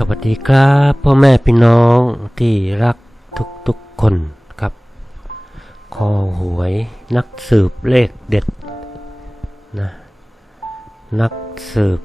สวัสดีครับพ่อแม่พี่น้องที่รักทุกๆคนครับ คอหวยนักสืบเลขเด็ดนะนักสืบ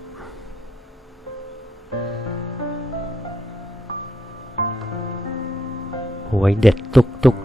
หวยเด็ดทุก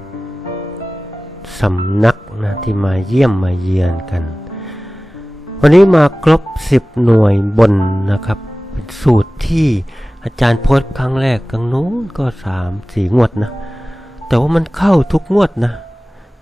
ๆสำนักนะที่มาเยี่ยมมาเยือนกัน วันนี้มาครบ10หน่วยบนนะครับเป็นสูตรที่ อาจารย์โพสต์ครั้งแรกครั้งนู้นก็สามสี่งวดนะ แต่ว่ามันเข้าทุกงวดนะ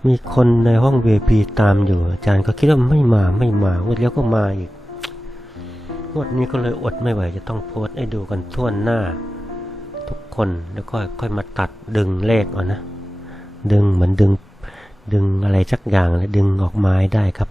มีคนในห้อง VIP ตามอยู่ อาจารย์ก็คิดว่าไม่มาไม่มางวดแล้วก็มาอีก งวดนี้ก็เลยอดไม่ไหวจะต้องโพสต์ให้ดูกันทั่วหน้า ทุกคนแล้วก็ค่อยมาตัดดึงเลขเอ่อนนะ ดึงเหมือนดึงดึงอะไรสักอย่างแล้วดึงออกมาให้ได้ครับ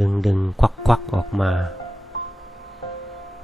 ดึงดึงควักควักออกมา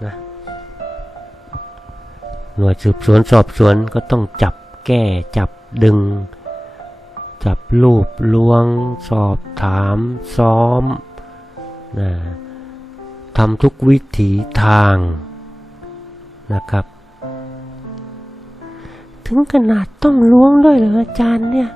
นะ หน่วยสืบสวนสอบสวนก็ต้องจับแก้จับดึง จับรูปลวง สอบถาม ซ้อมนะทำทุกวิถีทางนะครับ ถึงขนาดต้องล้วงด้วยเหรออาจารย์เนี่ย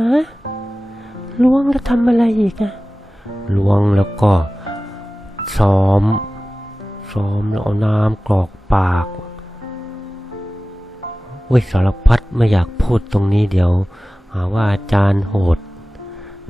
ฮะล้วงแล้วทำอะไรอีกอะล้วงแล้วก็ซ้อม ซ้อมแล้วเอาน้ำกรอกปาก เว้ยสารพัดไม่อยากพูดตรงนี้เดี๋ยว หาว่าอาจารย์โหด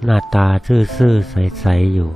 หน้าตาซื่อๆใสๆอยู่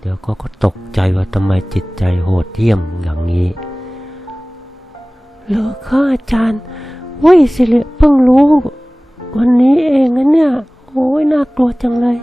เดี๋ยวก็ก็ตกใจว่าทำไมจิตใจโหดเยี่ยมอย่างนี้หรอคะอาจารย์เว้ยสิเลเพิ่งรู้ วันนี้เองนะเนี่ย โอ้ยน่ากลัวจังเลย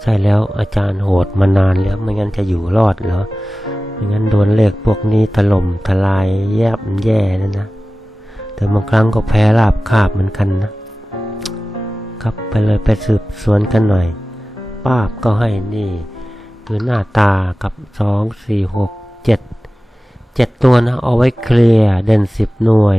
ใช่แล้วอาจารย์โหดมานานแล้วไม่งั้นจะอยู่รอดเหรอไม่งั้นโดนเลขพวกนี้ถล่มทลายแยบแย่นะนะ แต่บางครั้งก็แพ้ราบคาบเหมือนกันนะ ครับไปเลยไปสืบสวนกันหน่อย ป้าบก็ให้นี่ คือหน้าตากับสองสี่หกเจ็ดเจ็ดตัวนะ เอาไว้เคลียร์เด่นสิบหน่วย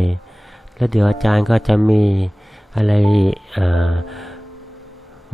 แล้วเดี๋ยวอาจารย์ก็จะมีอะไร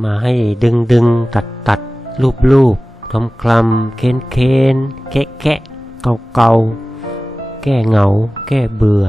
มาให้ดึงดึงตัดตัดรูปรูปคลำคลำเค้นเค้นแคะแคะเกาเกาแก้เหงา แก้เบื่อ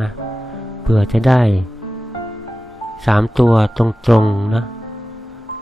นะเบื่อจะได้สามตัวตรงๆนะ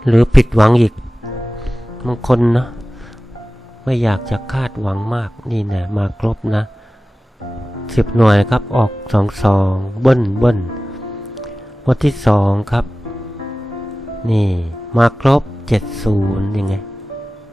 หรือผิดหวังอีกบางคนนะ ไม่อยากจะคาดหวังมากนี่นะมาครบนะสิบหน่วยครับออกสองสองเบิ้ลเบิ้ลวันที่สองครับ นี่มาครบ70ยังไง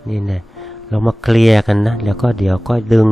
นี่นะเรามาเคลียร์กันนะ แล้วก็เดี๋ยวก็ดึง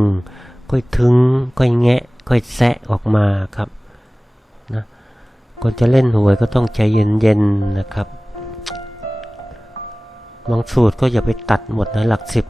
ค่อยถึงค่อยแงะ ค่อยแซะออกมาครับนะคนจะเล่นหวยก็ต้องใจเย็นๆนะครับบางสูตรก็อย่าไปตัดหมดนะหลักสิบ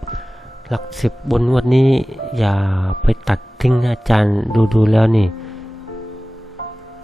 หลักสิบบนงวดนี้ อย่าไปตัดทิ้งอาจารย์ดูดูแล้วนี่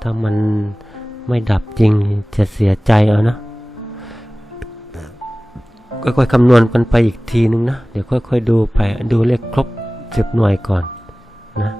ถ้ามันไม่ดับจริงจะเสียใจเอานะค่อยๆคำนวณกันไปอีกทีนึงนะ เดี๋ยวค่อยๆดูไปดูเลขครบสิบหน่วยก่อนนะ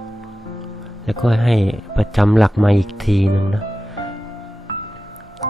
แล้วก็ให้ประจำหลักมาอีกทีนึงนะ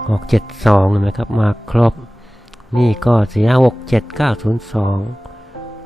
ออกเจ็ดสองเห็นไหมครับ มาครบ นี่ก็สี่ห้าหกเจ็ดเก้าศูนย์สอง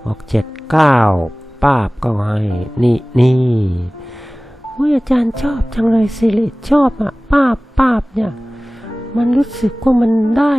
ออกเจ็ดเก้าป้าบก็ให้ นี่นี่อุ้ยอาจารย์ชอบจังเลยสิริชอบอะป้าบป้าบเนี่ย มันรู้สึกว่ามันได้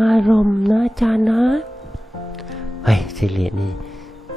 อารมณ์นะอาจารย์นะไอ้ยสิรินี่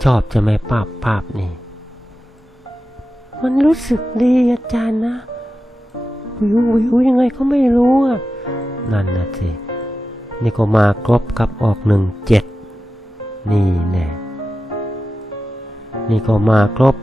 ชอบจะไหม่ป้าบป้าบนี่ มันรู้สึกดีอาจารย์นะวิววิวยังไงก็ไม่รู้อะนั่นนะสินี่ก็มาครบครับออกหนึ่งเจ็ดนี่แน่นี่ก็มาครบ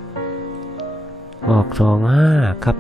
ออกสองห้าครับ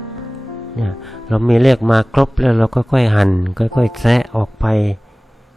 เนี่ยเรามีเลขมาครบแล้วเราก็ค่อยหันค่อยๆแซะออกไป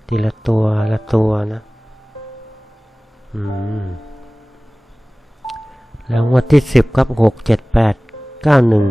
ทีละตัวละตัวนะ อืม แล้วงวดที่สิบครับหกเจ็ดแปดเก้าหนึ่ง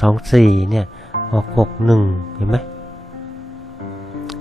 สองสี่เนี่ยออกหกหนึ่งเห็นไหม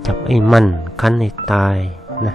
จับไอ้มันคันให้ตายนะ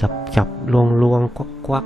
จับจับลวงลวงควักควัก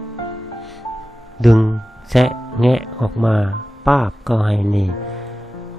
ดึงแซะแงะออกมาป้าบก็ให้นี่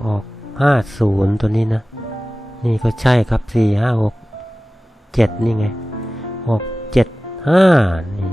ออกห้าศูนย์ตัวนี้นะ นี่ก็ใช่ครับสี่ห้าหกเจ็ดนี่ไงหกเจ็ดห้านี่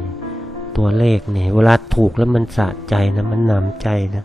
ตัวเลขเนี่ย เวลาถูกแล้วมันสะใจนะ มันหนำใจนะ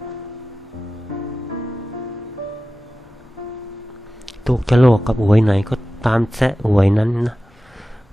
ถูกจะโลกกับหวยไหนก็ตามแซะหวยนั้นนะ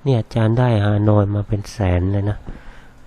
เนี่ยอาจารย์ได้ฮานอยมาเป็นแสนเลยนะ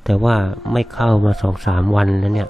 แต่ว่าไม่เข้ามาสองสามวันแล้วเนี่ย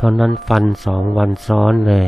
ตอนนั้นฟันสองวันซ้อนเลย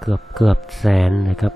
เกือบเกือบแสนเลยครับ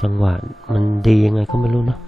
จังหวะมันดียังไงก็ไม่รู้นะ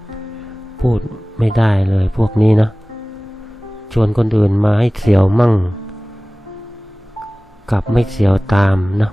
พูดไม่ได้เลยพวกนี้นะ ชวนคนอื่นมาให้เสียวมั่ง กลับไม่เสียวตามนะ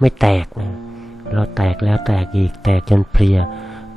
ไม่แตกนะเราแตกแล้วแตกอีก แตกจนเพลีย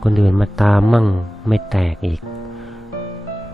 คนอื่นมาตามมั่ง ไม่แตกอีก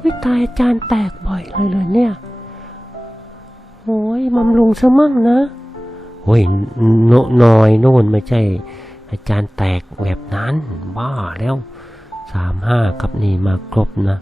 วิตายอาจารย์แตกบ่อยเลยเลยเนี่ยโอ้ยบำรุงซะมั่งนะโอ้ยโนนอยโน่นไม่ใช่ อาจารย์แตกแบบนั้น บ้าแล้วสามห้ากับนี่มาครบนะ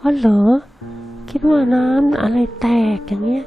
อ๋อเหรอ คิดว่าน้ำอะไรแตกอย่างเงี้ย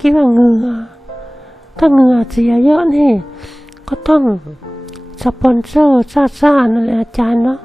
คิดว่าเหงื่อถ้าเหงื่อเสียเยอะนี่ ก็ต้องสปอนเซอร์ซ่าๆนั่นแหละอาจารย์เนาะ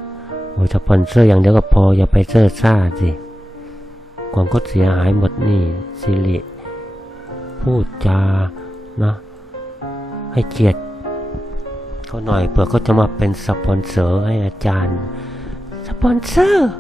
โอ้ยสปอนเซอร์อย่างเดียวก็พออย่าไปเซอร์ซ่าสิความก็เสียหายหมดนี่สิริพูดจานะให้เกียรติเขาหน่อยเผื่อเขาจะมาเป็นสปอนเซอร์ให้อาจารย์ สปอนเซอร์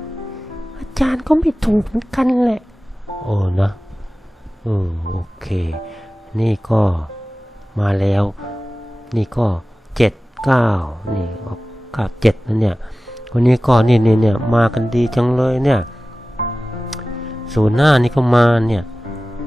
อาจารย์ก็ไม่ถูกเหมือนกันแหละ โอ้นะเออโอเค นี่ก็มาแล้ว นี่ก็เจ็ดเก้านี่ออกกับเจ็ดนั่นเนี่ยวันนี้ก็นี่นี่เนี่ยมากันดีจังเลยเนี่ยศูนย์หน้านี่ก็มาเนี่ย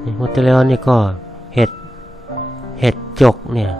นี่วันที่แล้วนี่ก็เห็ดเห็ดจกเนี่ย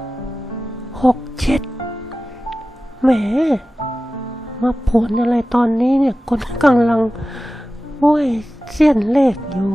หกเจ็ดแหม มาผลอะไรตอนนี้เนี่ยคนกำลังโอ้ยเสี้ยนเลขอยู่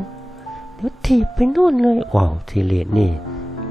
เดี๋ยวถีบไปนู่นเลยว้าวทีเรียนี่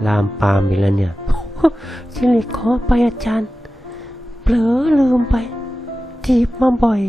ลามปามอีกแล้วเนี่ยสิริขอไปอาจารย์ เผลอลืมไป ถีบมาบ่อย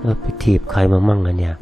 เออไปถีบใครมามั่งอะเนี่ย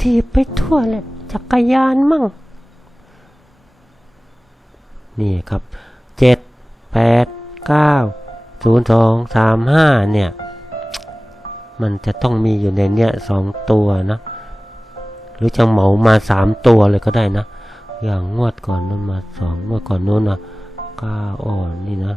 ถีบไปทั่วแหละจักรยานมั่ง นี่ครับเจ็ดแปดเก้า ศูนย์สองสามห้าเนี่ย มันจะต้องมีอยู่ในเนี้ยสองตัวนะ หรือจะเหมามาสามตัวเลยก็ได้นะ อย่างงวดก่อนนั้นมาสองงวดก่อนนู้นนะเก้าอ่อนนี่นะ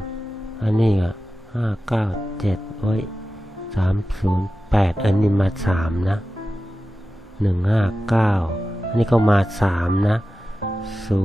อันนี้อะห้าเก้าเจ็ดโอ้ยสามศูนย์แปดอันนี้มาสามนะหนึ่งห้าเก้าอันนี้ก็มาสามนะศู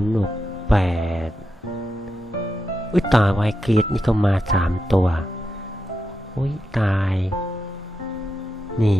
นย์หกแปด อุ้ยตายไวกรีดนี่ก็มาสามตัว อุ้ยตาย นี่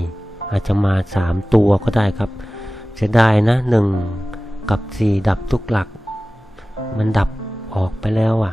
อาจจะมาสามตัวก็ได้ครับเสียดายนะหนึ่งกับสี่ดับทุกหลัก มันดับออกไปแล้วอะ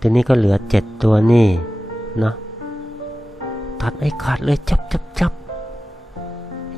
ทีนี้ก็เหลือเจ็ดตัวนี่เนาะตัดไอ้ขาดเลยจับจับจับ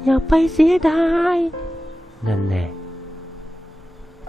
อย่าไปเสียดายนั่นแน่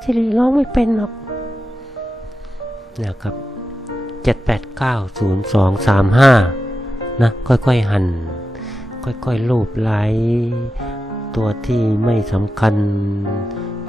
สิริร้องไม่เป็นหรอกนี่ยครับ เจ็ดแปดเก้าศูนย์สองสามห้านะ ค่อยๆหัน่น ค่อยๆลูบไล้ตัวที่ไม่สำคัญ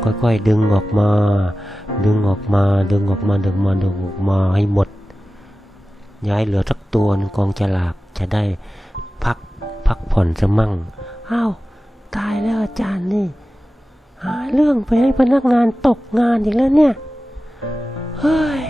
ค่อยๆดึงออกมา ดึงออกมา ดึงออกมา ดึงมา ดึงออกมาให้หมด ย้ายเหลือสักตัวนึงกองฉลากจะได้พักพักผ่อนสมั่ง อ้าว ตายแล้วอาจารย์นี่หาเรื่องไปให้พนักงานตกงานอีกแล้วเนี่ย เฮ้ย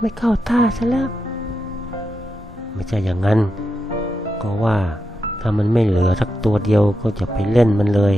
ไม่เข้าท่าซะแล้ว ไม่ใช่อย่างนั้น ก็ว่าถ้ามันไม่เหลือสักตัวเดียวก็จะไปเล่นมันเลย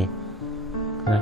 นะ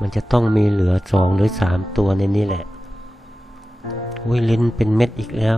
มันจะต้องมีเหลือสองหรือสามตัวในนี้แหละอุ้ยลิ้นเป็นเม็ดอีกแล้ว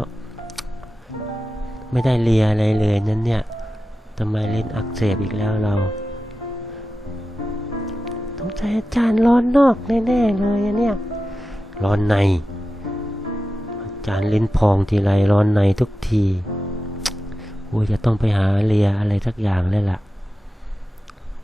ไม่ได้เลียอะไรเลยนั่นเนี่ยทำไมลิ้นอักเสบอีกแล้วเราต้องใจอาจารย์ร้อนนอกแน่ๆเลยอะเนี่ย ร้อนใน อารลิ้นพองทีไรร้อนในทุกทีโอ้ยจะต้องไปหาเลียอะไรสักอย่างเลยล่ะ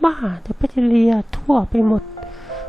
บ้าเดี๋ยวไปจะเลียทั่วไปหมด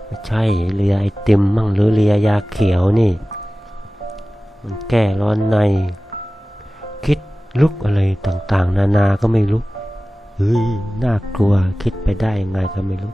ไม่ใช่เลียไอติมมั่งหรือเลียยาเขียวนี่ มันแก้ร้อนใน คิดลุกอะไรต่างๆ นานาก็ไม่รู้เฮ้ยน่ากลัวคิดไปได้ยังไงก็ไม่รู้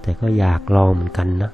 แต่ก็อยากลองเหมือนกันนะ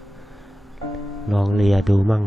ลองเลียดูมั่ง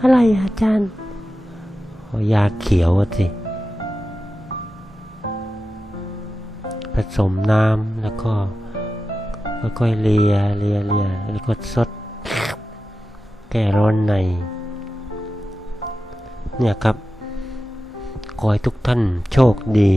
อะไรอาจารย์ยาเขียวสิ ผสมน้ำแล้วก็ค่อยๆเลียเลียเลียแล้วก็ซด แก้ร้อนใน เนี่ยครับ ขอให้ทุกท่านโชคดี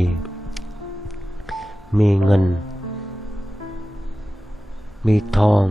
มีเงิน มีทอง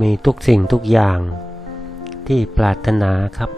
มีทุกสิ่งทุกอย่างที่ปรารถนาครับ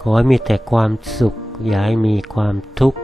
ขอให้มีแต่ความสุข อย่าให้มีความทุกข์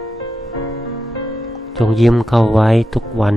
จงยิ้มเข้าไว้ทุกวัน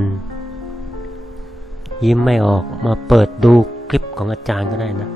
ยิ้มไม่ออกมาเปิดดูคลิปของอาจารย์ก็ได้นะ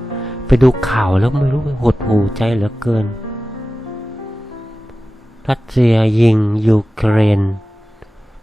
ไปดูข่าวแล้วไม่รู้หดหูใจเหลือเกิน รัสเซียยิงยูเครน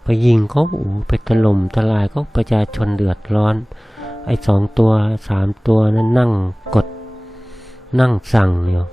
ไปยิงเขาโอ้โหไปถล่มทลายเขาประชาชนเดือดร้อน ไอ้สองตัวสามตัวนั้นนั่งกด นั่งสั่งอยู่ย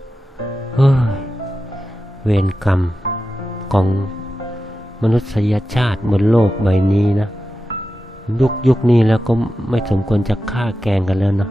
เฮ้ยเวรกรรมของมนุษยชาติบนโลกใบนี้นะยุคยุคนี้แล้วก็ไม่สมควรจะฆ่าแกงกันแล้วนะ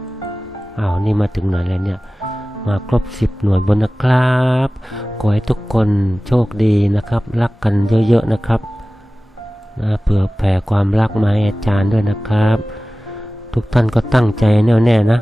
อ้าวนี่มาถึงหน่อยแล้วเนี่ย มาครบสิบหน่วยบนนะครับ ขอให้ทุกคนโชคดีนะครับ รักกันเยอะๆนะครับ นะเผื่อแผ่ความรักมาให้อาจารย์ด้วยนะครับ ทุกท่านก็ตั้งใจแน่วแน่นะ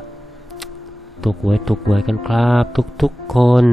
ตุกหวยตุกหวยกันครับ ทุกๆคน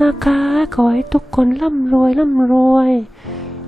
นะคะ ขอให้ทุกคนร่ำรวยร่ำรวย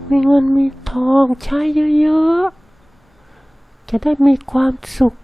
มีเงินมีทองใช้เยอะๆ จะได้มีความสุข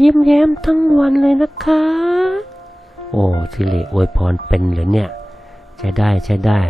ยิ้มแย้มทั้งวันเลยนะคะ โอ้สิริอวยพรเป็นเหรอเนี่ยใช้ได้ใช้ได้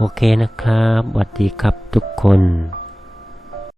โอเคนะครับสวัสดีครับทุกคน